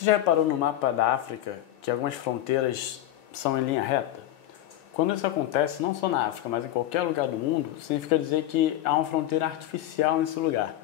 Você já reparou no mapa da África que algumas fronteiras são em linha reta? Quando isso acontece, não só na África, mas em qualquer lugar do mundo, significa dizer que há uma fronteira artificial nesse lugar.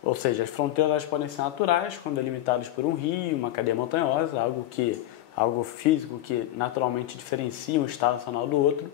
Ou seja, as fronteiras podem ser naturais, quando delimitadas por um rio, uma cadeia montanhosa, algo que algo físico que naturalmente diferencia um estado nacional do outro,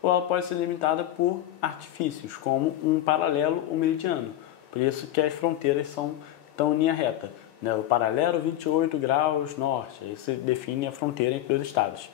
ou ela pode ser delimitada por artifícios, como um paralelo ou meridiano. Por isso que as fronteiras são tão linha reta. Né? O paralelo 28 graus norte, aí se define a fronteira entre os estados.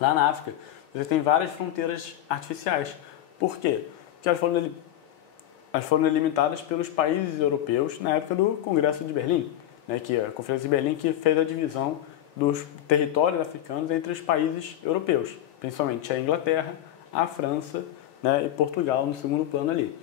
Lá na África, você tem várias fronteiras artificiais. Por quê? Porque elas foram, elas foram delimitadas pelos países europeus na época do Congresso de Berlim, né? que a Conferência de Berlim que fez a divisão dos territórios africanos entre os países europeus, principalmente a Inglaterra, a França né, e Portugal no segundo plano ali.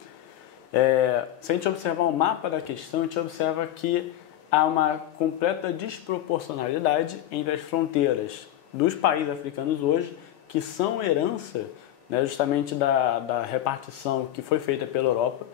É, se a gente observar o mapa da questão, a gente observa que há uma completa desproporcionalidade entre as fronteiras dos países africanos hoje, que são herança né, justamente da, da repartição que foi feita pela Europa,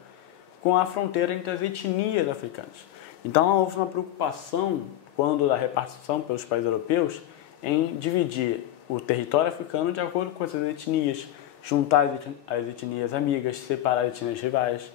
com a fronteira entre as etnias africanas. Então houve uma preocupação, quando da repartição pelos países europeus, em dividir o território africano de acordo com essas etnias, juntar as etnias amigas, separar as etnias rivais.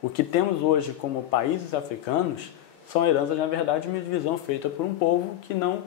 O que temos hoje como países africanos são heranças, na verdade, de uma divisão feita por um povo que não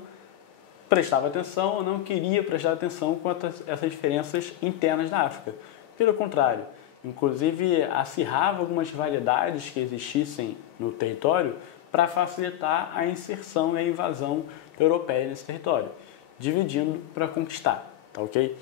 prestava atenção ou não queria prestar atenção quanto a essas diferenças internas da África. Pelo contrário, inclusive acirrava algumas rivalidades que existissem no território para facilitar a inserção e a invasão europeia nesse território, dividindo para conquistar, tá ok?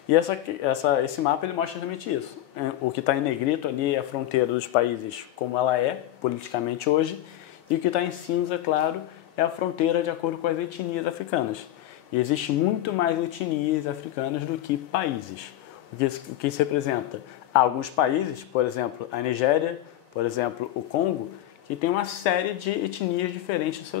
E essa, essa, esse mapa ele mostra exatamente isso. É, o que está em negrito ali é a fronteira dos países como ela é politicamente hoje, e o que está em cinza, claro, é a fronteira de acordo com as etnias africanas. E existe muito mais etnias africanas do que países. O que, o que isso representa? Há alguns países, por exemplo, a Nigéria, por exemplo, o Congo, que tem uma série de etnias diferentes no seu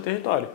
território.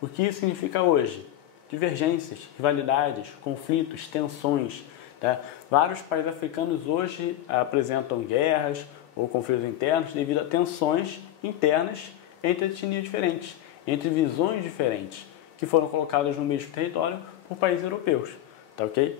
O que isso significa hoje? divergências, rivalidades, conflitos, tensões. Tá? Vários países africanos hoje apresentam guerras ou conflitos internos devido a tensões internas entre etnias diferentes, entre visões diferentes, que foram colocadas no mesmo território por países europeus. Tá ok?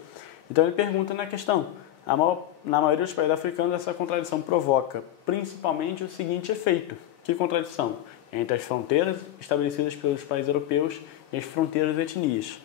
Então ele pergunta na questão: maior, na maioria dos países africanos, essa contradição provoca principalmente o seguinte efeito: que contradição? Entre as fronteiras estabelecidas pelos países europeus e as fronteiras das etnias.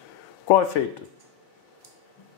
Qual é o efeito?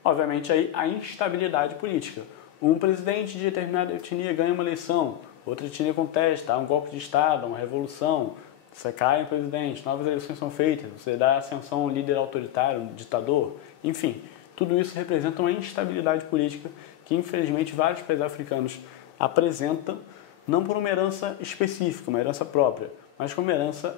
Obviamente aí a instabilidade política. Um presidente de determinada etnia ganha uma eleição, outra etnia contesta, há um golpe de Estado, uma revolução, você cai em presidente, novas eleições são feitas, você dá ascensão a um líder autoritário, um ditador, enfim, tudo isso representa uma instabilidade política que infelizmente vários países africanos apresentam, não por uma herança específica, uma herança própria, mas como herança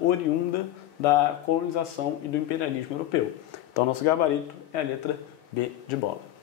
oriunda da colonização e do imperialismo europeu. Então, nosso gabarito é a letra B de bola.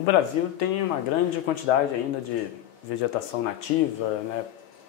O Brasil tem uma grande quantidade ainda de vegetação nativa, né,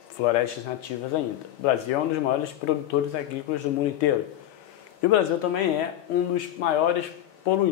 florestas nativas ainda. O Brasil é um dos maiores produtores agrícolas do mundo inteiro. E o Brasil também é um dos maiores poluidores